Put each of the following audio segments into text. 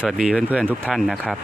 สวัสดีเพื่อนๆทุกท่านนะครับ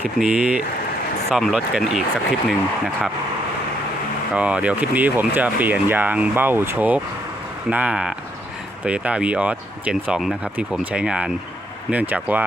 คลิปนี้ซ่อมรถกันอีกสักคลิปหนึ่งนะครับ ก็เดี๋ยวคลิปนี้ผมจะเปลี่ยนยางเบ้าโชคหน้า Toyota v ีออส Gen 2 นะครับ ที่ผมใช้งาน เนื่องจากว่า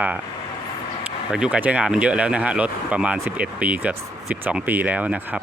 อายุการใช้งานมันเยอะแล้วนะฮะรถประมาณ 11 ปีเกือบ12 ปีแล้วนะครับ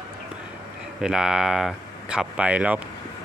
เวลาขับไปแล้ว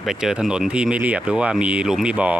ไปเจอถนนที่ไม่เรียบหรือว่ามีหลุมมีบ่อ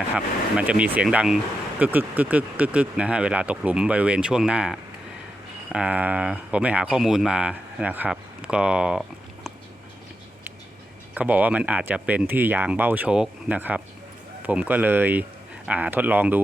นะครับ มันจะมีเสียงดัง กึกกึกกึกกึกกึกกึกนะฮะเวลาตกหลุมบริเวณช่วงหน้า ผมไปหาข้อมูลมานะครับ ก็เขาบอกว่ามันอาจจะเป็นที่ยางเบ้าโชคนะครับ ผมก็เลยทดลองดู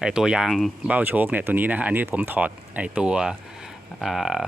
ไอตัวยางเบ้าโชคเนี่ยตัวนี้นะฮะอันนี้ผมถอดไอตัว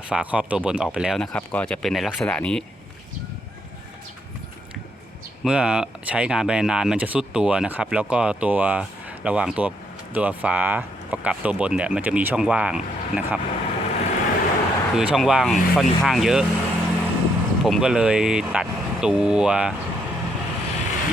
ฝาครอบตัวบนออกไปแล้วนะครับ ก็จะเป็นในลักษณะนี้ เมื่อใช้งานไปนานมันจะซุดตัวนะครับ แล้วก็ตัวระหว่างตัว ตัวฝาประกับตัวบนเนี่ยมันจะมีช่องว่างนะครับ คือช่องว่างค่อนข้างเยอะ ผมก็เลยตัดตัว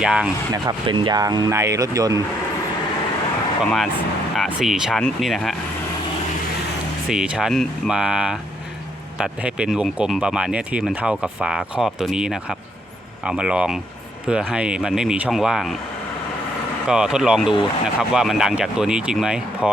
ยางนะครับเป็นยางในรถยนต์ประมาณอะสี่ชั้นนี่นะฮะสี่ชั้นมาตัดให้เป็นวงกลมประมาณเนี้ยที่มันเท่ากับฝาครอบตัวนี้นะครับ เอามาลองเพื่อให้มันไม่มีช่องว่าง ก็ทดลองดูนะครับว่ามันดังจากตัวนี้จริงไหม พอ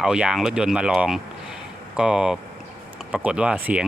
เอายางรถยนต์มาลอง ก็ปรากฏว่าเสียง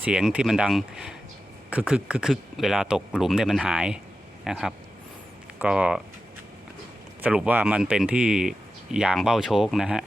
เสียงที่มันดังคึกคึกคึกคึกเวลาตกหลุมเนี่ยมันหายนะครับ ก็สรุปว่ามันเป็นที่ยางเบ้าโชคนะฮะ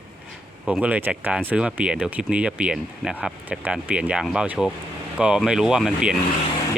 ผมก็เลยจัดการซื้อมาเปลี่ยนเดี๋ยวคลิปนี้จะเปลี่ยนนะครับจัดการเปลี่ยนยางเบ้าโชคก็ไม่รู้ว่ามันเปลี่ยน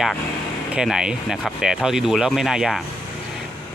ยากแค่ไหนนะครับ แต่เท่าที่ดูแล้วไม่น่ายาก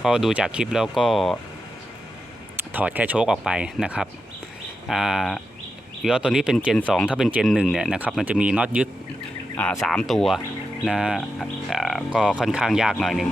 เพอดูจากคลิปแล้วก็ถอดแค่โชคออกไปนะครับอ่าวิอตัวนี้เป็นเจน 2 ถ้าเป็นเจน1เนี่ยนะครับมันจะมีน็อตยึดสามตัวนะอ่าก็ค่อนข้างยากหน่อยหนึ่ง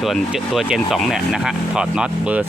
ส่วนตัวเจน2เนี่ยนะฮะถอดน็อตเบอร์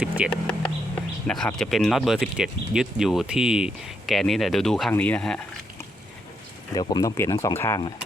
17นะครับจะเป็นน็อตเบอร์ 17 ยึดอยู่ที่แกนนี้แต่เดี๋ยวดูข้างนี้นะฮะเดี๋ยวผมต้องเปลี่ยนทั้งสองข้างนะ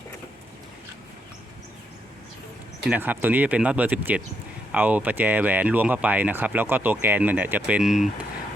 นี่นะครับตัวนี้จะเป็นน็อตเบอร์ 17 เอาประแจแหวนล้วงเข้าไปนะครับ แล้วก็ตัวแกนมันเนี่ยจะเป็น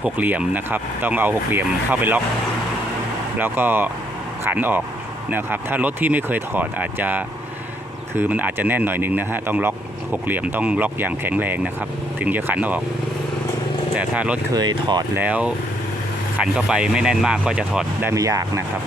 หกเหลี่ยมนะครับ ต้องเอาหกเหลี่ยมเข้าไปล็อก แล้วก็ขันออกนะครับ ถ้ารถที่ไม่เคยถอดอาจจะคือมันอาจจะแน่นหน่อยหนึงนะฮะต้องล็อกหกเหลี่ยมต้องล็อกอย่างแข็งแรงนะครับ ถึงจะขันออก แต่ถ้ารถเคยถอดแล้ว ขันเข้าไปไม่แน่นมากก็จะถอดได้ไม่ยากนะครับ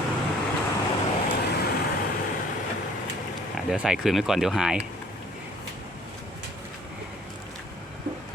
เดี๋ยวใส่คืนไว้ก่อนเดี๋ยวหาย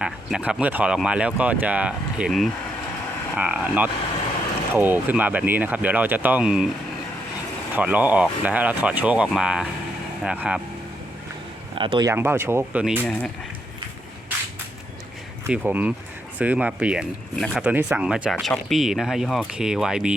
อะ นะครับ เมื่อถอดออกมาแล้วก็จะเห็นน็อตโผล่ขึ้นมาแบบนี้นะครับ เดี๋ยวเราจะต้องถอดล้อออกนะฮะแล้วถอดโชคออกมานะครับตัวยางเบ้าโชคตัวนี้นะฮะที่ผมซื้อมาเปลี่ยนนะครับ ตัวนี้สั่งมาจากช้อปปีนะฮะยี่ห้อ KYB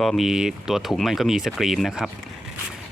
ก็มีตัวถุงมันก็มีสกรีนนะครับ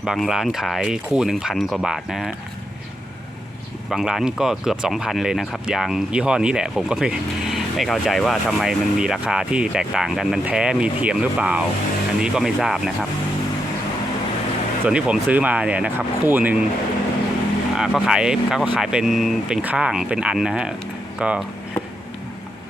บางร้านขายคู่หนึ่งพันกว่าบาทนะฮะ บางร้านก็เกือบ 2,000 เลยนะครับ ยางยี่ห้อนี้แหละผมก็ไม่ไม่เข้าใจว่าทำไมมันมีราคาที่แตกต่างกันมันแท้มีเทียมหรือเปล่า อันนี้ก็ไม่ทราบนะครับ ส่วนที่ผมซื้อมาเนี่ยนะครับ คู่หนึ่งอ่าเขาขายเขาก็ขายเป็นเป็นข้างเป็นอันนะฮะก็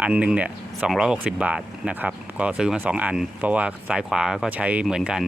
อันหนึงเนี่ย260 บาทนะครับ ก็ซื้อมา 2 อัน เพราะว่าซ้ายขวาก็ใช้เหมือนกัน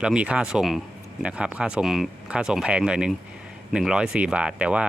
แล้วมีค่าส่งนะครับ ค่าส่งค่าส่งแพงหน่อยนึง 104 บาท แต่ว่า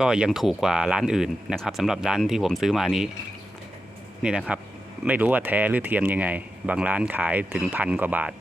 ก็ยังถูกกว่าร้านอื่นนะครับสำหรับร้านที่ผมซื้อมานี้ นี่นะครับ ไม่รู้ว่าแท้หรือเทียมยังไง บางร้านขายถึงพันกว่าบาท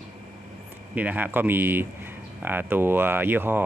นี่นะฮะก็มีตัวยี่ห้อ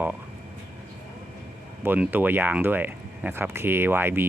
บนตัวยางด้วยนะครับ KYB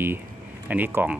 อันนี้กล่อง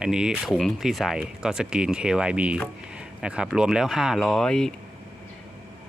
อันนี้ถุงที่ใส่ก็สกรีน KYB นะครับ รวมแล้ว 500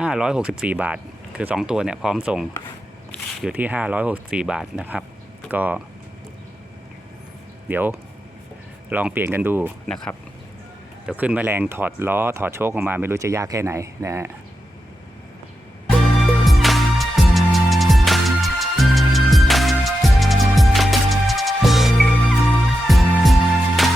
564 บาท คือ 2 ตัวเนี่ยพร้อมส่ง อยู่ที่ 564 บาทนะครับ ก็ เดี๋ยวลองเปลี่ยนกันดูนะครับ เดี๋ยวขึ้นแมลงถอดล้อถอดโชคออกมาไม่รู้จะยากแค่ไหนนะฮะ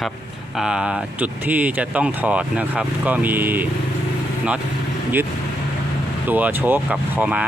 ครับอ่าจุดที่จะต้องถอดนะครับก็มี น็อตยึดตัวโชคกับคอม้า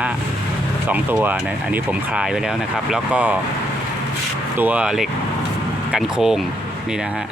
2 ตัวนะอันนี้ผมคลายไว้แล้วนะครับ แล้วก็ตัวเหล็กกันโครงนี่นะฮะ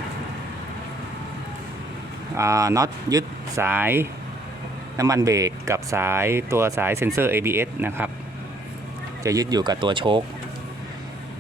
น็อตยึดสายน้ำมันเบรกกับสายตัวสายเซ็นเซอร์ ABS นะครับ จะยึดอยู่กับตัวโชค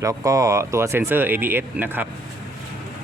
แล้วก็ตัวเซ็นเซอร์ ABS นะครับ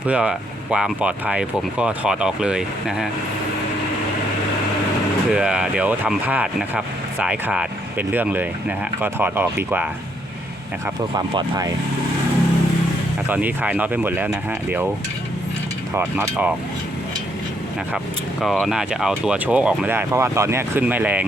เพื่อความปลอดภัยผมก็ถอดออกเลยนะฮะ ผื่อเดี๋ยวทำพลาดนะครับ สายขาดเป็นเรื่องเลยนะฮะก็ถอดออกดีกว่านะครับ เพื่อความปลอดภัยตอนนี้คลายน็อตไปหมดแล้วนะฮะเดี๋ยวถอดน็อตออกนะครับ ก็น่าจะเอาตัวโชคออกมาได้ เพราะว่าตอนนี้ขึ้นไม่แรง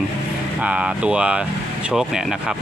ตัวโชคเนี่ยนะครับ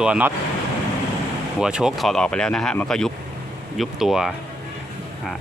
ตัวน็อตหัวโชคถอดออกไปแล้วนะฮะมันก็ยุบยุบตัว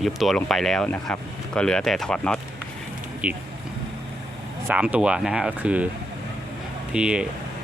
ยุบตัวลงไปแล้วนะครับ ก็เหลือแต่ถอดน็อตอีก 3 ตัวนะฮะก็คือที่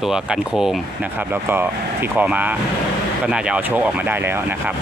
ตัวกันโครงนะครับ แล้วก็ที่คอม้าก็น่าจะเอาโชคออกมาได้แล้วนะครับ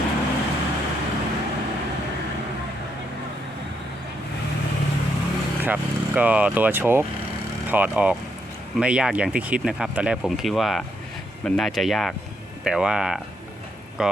ครับก็ตัวโชคถอดออกไม่ยากอย่างที่คิดนะครับตอนแรกผมคิดว่ามันน่าจะยาก แต่ว่าก็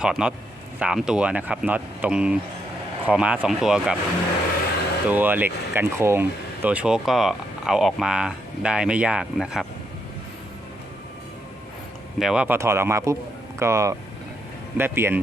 ถอดน็อต3 ตัวนะครับน็อตตรงคอม้า 2 ตัวกับตัวเหล็กกันโครง ตัวโชคก็เอาออกมาได้ไม่ยากนะครับ แต่ว่าพอถอดออกมาปุ๊บก็ได้เปลี่ยน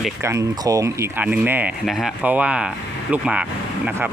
เหล็กกันโครงอีกอันหนึงแน่นะฮะเพราะว่าลูกหมากนะครับ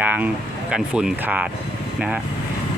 ยางกันฝุ่นขาดนะฮะ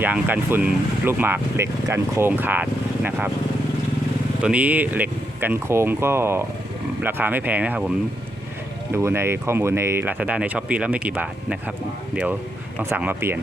ยางกันฝุ่นลูกหมากเหล็กกันโครงขาดนะครับ ตัวนี้เหล็กกันโครงก็ราคาไม่แพงนะครับผมดูในข้อมูลใน Lazada ใน s h อ p e e แล้วไม่กี่บาทนะครับ เดี๋ยว ต้องสั่งมาเปลี่ยน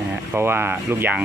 นะฮะเพราะว่าลูกยาง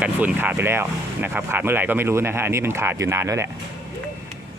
กันฝุ่นขาดไปแล้วนะครับ ขาดเมื่อไหร่ก็ไม่รู้นะฮะอันนี้มันขาดอยู่นานแล้วแหละ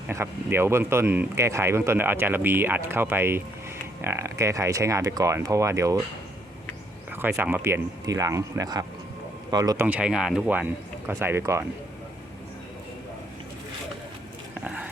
นะครับ เดี๋ยวเบื้องต้นแก้ไขเบื้องต้นเอาจารบีอัดเข้าไปแก้ไขใช้งานไปก่อน เพราะว่าเดี๋ยวค่อยสั่งมาเปลี่ยนทีหลังนะครับเพราะรถต้องใช้งานทุกวันก็ใส่ไปก่อน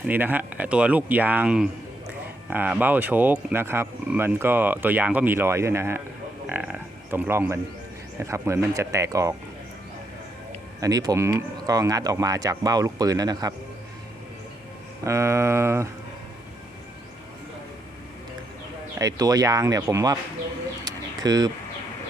นี่นะฮะตัวลูกยางเบ้าโชคนะครับ มันก็ตัวยางก็มีรอยด้วยนะฮะ ตรงร่องมันนะครับ เหมือนมันจะแตกออก อันนี้ผมก็งัดออกมาจากเบ้าลูกปืนแล้วนะครับออไอตัวยางเนี่ยผมว่าคือ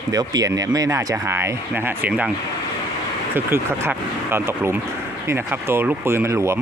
เดี๋ยวเปลี่ยนเนี่ยไม่น่าจะหายนะฮะเสียงดังคึกคึกคักคักๆตอนตกหลุมนี่นะครับ ตัวลูกปืนมันหลวม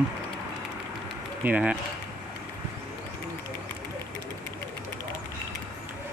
นี่นะฮะ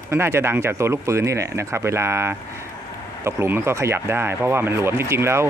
มันน่าจะดังจากตัวลูกปืนนี่แหละนะครับ เวลาตกหลุมมันก็ขยับได้ เพราะว่ามันหลวมจริง ๆ แล้ว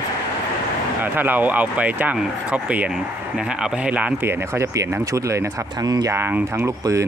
ถ้าเราเอาไปจ้างเขาเปลี่ยนนะฮะเอาไปให้ร้านเปลี่ยนเนี่ยเขาจะเปลี่ยนทั้งชุดเลยนะครับ ทั้งยางทั้งลูกปืน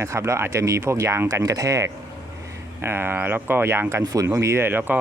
นะครับแล้วอาจจะมีพวกยางกันกระแทกแล้วก็ยางกันฝุ่นพวกนี้ด้วยแล้วก็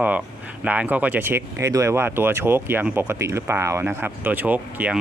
ร้านเขาก็จะเช็คให้ด้วยว่าตัวโชคยังปกติหรือเปล่านะครับ ตัวโชคยัง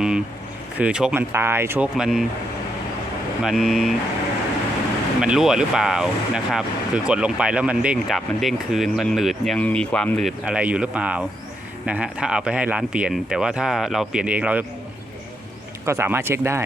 คือโชคมันตายโชคมันมัน มันรั่วหรือเปล่านะครับ คือกดลงไปแล้วมันเด้งกลับมันเด้งคืน มันหนืดยังมีความหนืดอะไรอยู่หรือเปล่านะฮะถ้าเอาไปให้ร้านเปลี่ยน แต่ว่าถ้าเราเปลี่ยนเองเราก็สามารถเช็คได้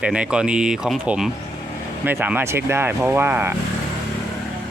แต่ในกรณีของผมไม่สามารถเช็คได้ เพราะว่า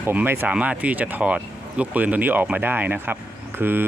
ผมไม่สามารถที่จะถอดลูกปืนตัวนี้ออกมาได้นะครับ คือ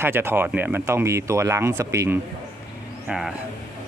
ถ้าจะถอดเนี่ยมันต้องมีตัวลังสปริงอ่า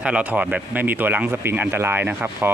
ถ้าเราถอดแบบไม่มีตัวลังสปริงอันตรายนะครับ พอ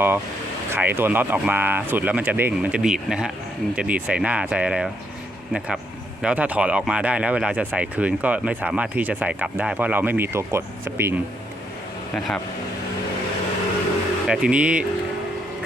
ไขตัวน็อตออกมาสุดแล้วมันจะเด้งมันจะดีดนะฮะมันจะดีดใส่หน้าใส่อะไรนะครับ แล้วถ้าถอดออกมาได้แล้วเวลาจะใส่คืนก็ไม่สามารถที่จะใส่กลับได้ เพราะเราไม่มีตัวกดสปริงนะครับ แต่ทีนี้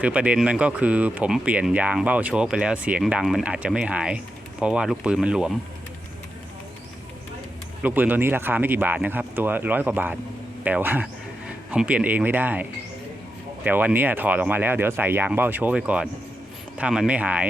คือประเด็นมันก็คือผมเปลี่ยนยางเบ้าโชคไปแล้วเสียงดังมันอาจจะไม่หาย เพราะว่าลูกปืนมันหลวม ลูกปืนตัวนี้ราคาไม่กี่บาทนะครับ ตัวร้อยกว่าบาท แต่ว่าผมเปลี่ยนเองไม่ได้ แต่วันนี้ถอดออกมาแล้วเดี๋ยวใส่ยางเบ้าโชว์ไปก่อน ถ้ามันไม่หาย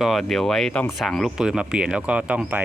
ก็เดี๋ยวไว้ต้องสั่งลูกปืนมาเปลี่ยนแล้วก็ต้องไป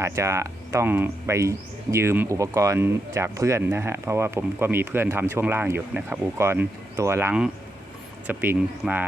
อาจจะต้องไปยืมอุปกรณ์จากเพื่อนนะฮะเพราะว่าผมก็มีเพื่อนทำช่วงล่างอยู่นะครับ อุปกรณ์ตัวลังสปริงมา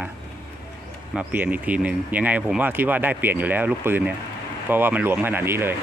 มาเปลี่ยนอีกทีหนึ่งยังไงผมว่าคิดว่าได้เปลี่ยนอยู่แล้วลูกปืนเนี่ยเพราะว่ามันหลวมขนาดนี้เลย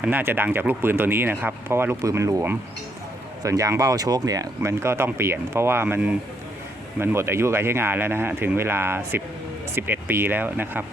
มันน่าจะดังจากลูกปืนตัวนี้นะครับ เพราะว่าลูกปืนมันหลวม ส่วนยางเบ้าโชคเนี่ยมันก็ต้องเปลี่ยน เพราะว่ามันมันหมดอายุการใช้งานแล้วนะฮะถึงเวลา 10 11 ปีแล้วนะครับ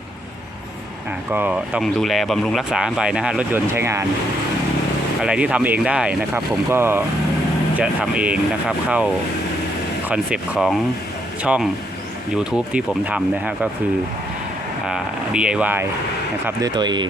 อ่าก็ต้องดูแลบำรุงรักษาไปนะฮะรถยนต์ใช้งาน อะไรที่ทำเองได้นะครับ ผมก็จะทำเองนะครับเข้าคอนเซปต์ของช่อง YouTube ที่ผมทำนะฮะก็คืออ DIY นะครับด้วยตัวเอง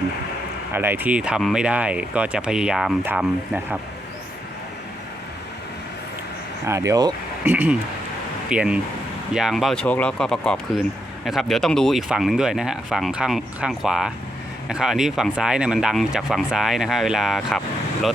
อะไรที่ทำไม่ได้ก็จะพยายามทำนะครับเดี๋ยวเปลี่ยนยางเบ้าโชคแล้วก็ประกอบคืนนะครับ เดี๋ยวต้องดูอีกฝั่งหนึ่งด้วยนะฮะฝั่งข้างข้างขวานะครับ อันนี้ฝั่งซ้ายเนี่ยมันดังจากฝั่งซ้ายนะฮะเวลาขับรถ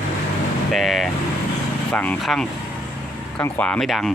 แต่ฝั่งข้างข้างขวาไม่ดัง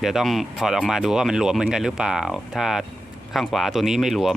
เดี๋ยวต้องถอดออกมาดูว่ามันหลวมเหมือนกันหรือเปล่า ถ้าข้างขวาตัวนี้ไม่หลวม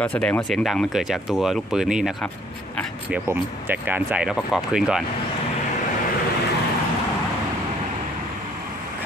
ก็แสดงว่าเสียงดังมันเกิดจากตัวลูกปืนนี่นะครับอะเดี๋ยวผมจัดการใส่แล้วประกอบคืนก่อน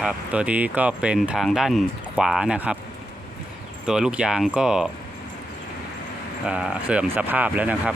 ครับตัวนี้ก็เป็นทางด้านขวานะครับ ตัวลูกยางก็เสื่อมสภาพแล้วนะครับ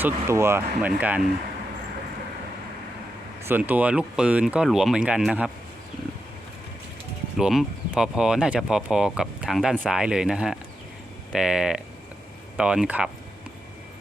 สุดตัวเหมือนกัน ส่วนตัวลูกปืนก็หลวมเหมือนกันนะครับ หลวมพอๆ น่าจะพอๆ กับทางด้านซ้ายเลยนะฮะ แต่ ตอนขับ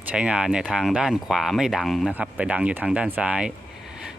ใช้งานในทางด้านขวาไม่ดังนะครับ ไปดังอยู่ทางด้านซ้าย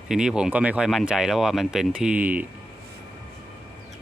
ทีนี้ผมก็ไม่ค่อยมั่นใจแล้วว่ามันเป็นที่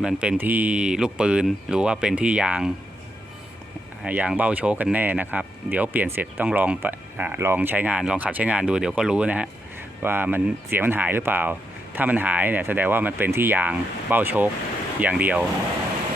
มันเป็นที่ลูกปืนหรือว่าเป็นที่ยางยางเบ้าโชกกันแน่นะครับ เดี๋ยวเปลี่ยนเสร็จต้องลองไปอลองใช้งานลองขับใช้งานดูเดี๋ยวก็รู้นะฮะว่ามันเสียงมันหายหรือเปล่า ถ้ามันหายเนี่ยแสดงว่ามันเป็นที่ยางเบ้าโชกอย่างเดียว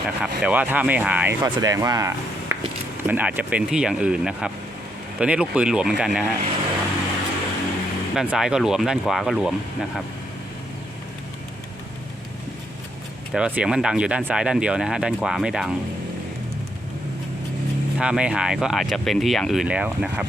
นะครับ แต่ว่าถ้าไม่หายก็แสดงว่า มันอาจจะเป็นที่อย่างอื่นนะครับ ตัวนี้ลูกปืนหลวมเหมือนกันนะฮะด้านซ้ายก็หลวมด้านขวาก็หลวมนะครับ แต่ว่าเสียงมันดังอยู่ด้านซ้ายด้านเดียวนะฮะด้านขวาไม่ดัง ถ้าไม่หายก็อาจจะเป็นที่อย่างอื่นแล้วนะครับ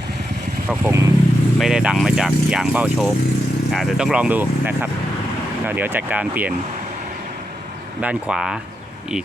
ก็คงไม่ได้ดังมาจากยางเบ้าโชกอ่าเดี๋ยวต้องลองดูนะครับเดี๋ยวจัดการเปลี่ยนด้านขวาอีก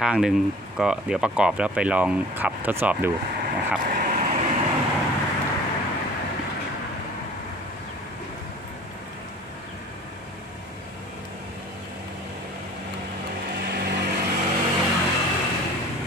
ข้างหนึ่ง ก็เดี๋ยวประกอบแล้วไปลองขับทดสอบดูนะครับ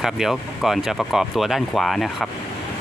ครับเดี๋ยวก่อนจะประกอบตัวด้านขวานะครับ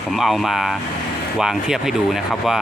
ผมเอามาวางเทียบให้ดูนะครับว่า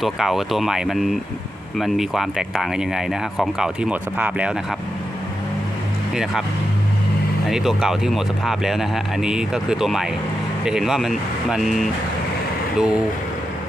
ตัวเก่ากับตัวใหม่มันมันมีความแตกต่างกันยังไงนะฮะของเก่าที่หมดสภาพแล้วนะครับ นี่นะครับ อันนี้ตัวเก่าที่หมดสภาพแล้วนะฮะ อันนี้ก็คือตัวใหม่ จะเห็นว่ามันมันดู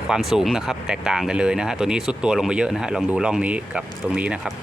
ความสูงนะครับ แตกต่างกันเลยนะฮะ ตัวนี้สุดตัวลงไปเยอะนะฮะ ลองดูร่องนี้กับตรงนี้นะครับ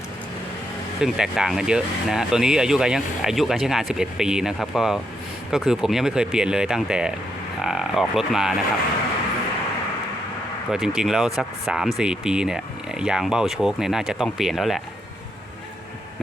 ซึ่งแตกต่างกันเยอะนะฮะ ตัวนี้อายุการยังอายุการใช้งาน 11 ปีนะครับ ก็ ก็คือผมยังไม่เคยเปลี่ยนเลยตั้งแต่อออกรถมานะครับ ก็จริงๆแล้วสัก 3-4 ปีเนี่ยยางเบ้าโชคเนี่ยน่าจะต้องเปลี่ยนแล้วแหละ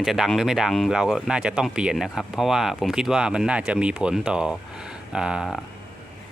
มันจะดังหรือไม่ดังเราก็น่าจะต้องเปลี่ยนนะครับ เพราะว่าผมคิดว่ามันน่าจะมีผลต่ออ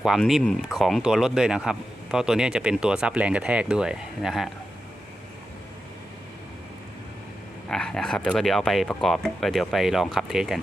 ความนิ่มของตัวรถด้วยนะครับ เพราะตัวนี้จะเป็นตัวซับแรงกระแทกด้วยนะฮะอะนะครับเดี๋ยวก็เดี๋ยวเอาไปประกอบเดี๋ยวไปลองขับเทสกัน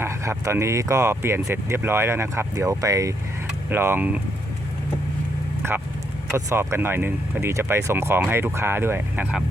อะครับตอนนี้ก็เปลี่ยนเสร็จเรียบร้อยแล้วนะครับ เดี๋ยวไปลอง ทดสอบกันหน่อยนึงพอดีจะไปส่งของให้ลูกค้าด้วยนะครับ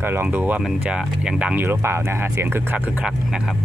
ก็ลองดูว่ามันจะยังดังอยู่หรือเปล่านะฮะเสียงคึกคักคึกคักนะครับ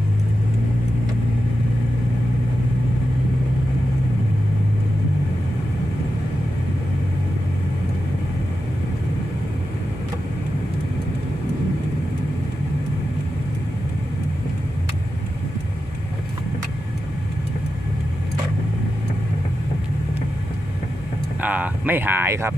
อ่าไม่หายครับ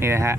นี่นะฮะ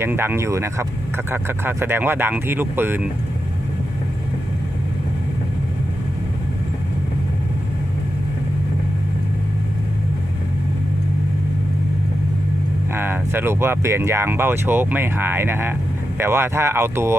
ยังดังอยู่นะครับคักคักคักคักแสดงว่าดังที่ลูกปืนอ่าสรุปว่าเปลี่ยนยางเบ้าโชคไม่หายนะฮะ แต่ว่าถ้าเอาตัว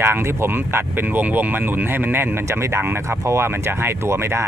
ยางที่ผมตัดเป็นวงวงๆมาหนุนให้มันแน่นมันจะไม่ดังนะครับ เพราะว่ามันจะให้ตัวไม่ได้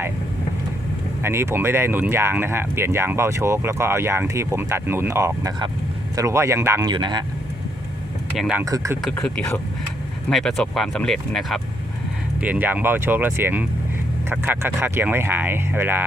อันนี้ผมไม่ได้หนุนยางนะฮะเปลี่ยนยางเบ้าโชคแล้วก็เอายางที่ผมตัดหนุนออกนะครับ สรุปว่ายังดังอยู่นะฮะยังดังคึกคึกคึกคึกอยู่ไม่ประสบความสำเร็จนะครับ เปลี่ยนยางเบ้าโชคแล้วเสียงคักคักคักคักยังไม่หาย เวลา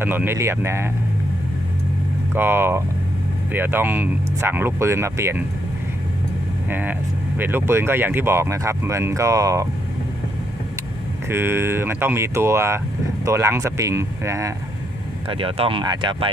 ถนนไม่เรียบนะฮะก็เดี๋ยวต้องสั่งลูกปืนมาเปลี่ยนนะฮะเบ็ดลูกปืนก็อย่างที่บอกนะครับ มันก็ คือมันต้องมีตัว ตัวลังสปริงนะฮะก็เดี๋ยวต้องอาจจะไป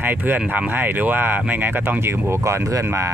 ให้เพื่อนทำให้หรือว่าไม่งั้นก็ต้องยืมอุปกรณ์เพื่อนมา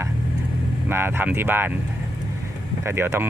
มาทำที่บ้าน ก็เดี๋ยวต้อง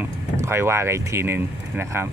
ค่อยว่ากันอีกทีหนึ่งนะครับ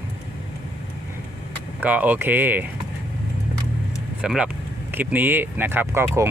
ก็โอเคสำหรับคลิปนี้นะครับก็คง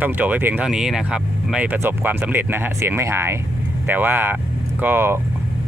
ต้องจบไว้เพียงเท่านี้นะครับ ไม่ประสบความสำเร็จนะฮะเสียงไม่หาย แต่ว่าก็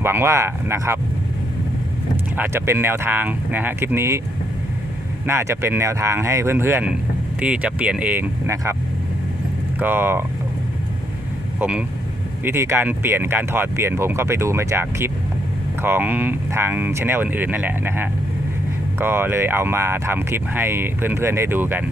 หวังว่านะครับ อาจจะเป็นแนวทางนะฮะคลิปนี้น่าจะเป็นแนวทางให้เพื่อนๆที่จะเปลี่ยนเองนะครับ ก็ผมวิธีการเปลี่ยนการถอดเปลี่ยนผมก็ไปดูมาจากคลิปของทางช anel อื่นๆนั่นแหละนะฮะก็เลยเอามาทำคลิปให้เพื่อนๆได้ดูกัน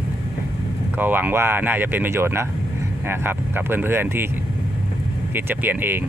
ก็หวังว่าน่าจะเป็นประโยชน์นะนะครับกับเพื่อนๆที่คิดจะเปลี่ยนเอง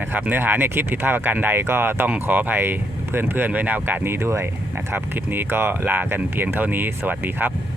นะครับเนื้อหาในคลิปผิดพลาดประการใดก็ต้องขออภัย เพื่อนๆไว้ในโอกาสนี้ด้วยนะครับ คลิปนี้ก็ลากันเพียงเท่านี้ สวัสดีครับ